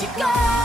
you go.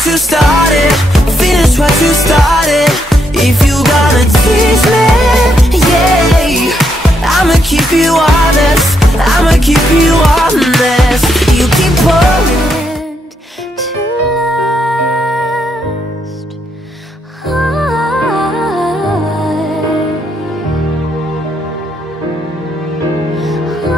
what you started. Finish what you started. If you gonna tease me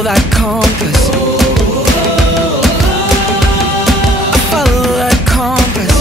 follow that compass. I follow that compass.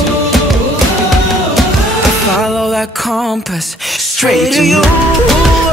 I follow that compass straight to you.